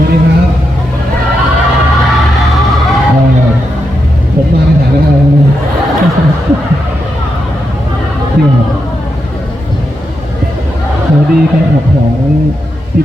วัสดีครับผมมาในฐานะอะไรที่ครับสวัสดีแฟนคลับของ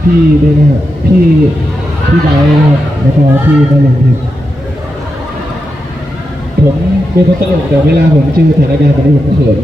พี่ๆด้วยนะครับพี่พี่ไบร์ทนะครับแล้วก็พี่นรงค์ทิพย์ผมเป็นคนตลกแต่เวลาผมเจอสถานการณ์แบบนี้ผมเขิน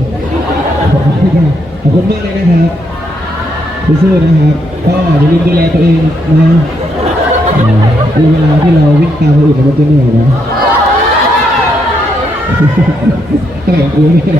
ขอบคุณมากขอบคุณมากเลยนะครับสู้ๆนะครับก็อย่าลืมดูแลตัวเองนะ เอ่อเวลาที่เราวิ่งตามคนอื่นมันจะเหนื่อยนะแต่องกูเนี่ย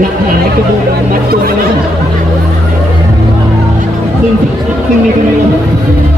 หลักฐานในกระบวนการมัดตัวเลยซึ่งซึ่งนี่ก็ไม่รู้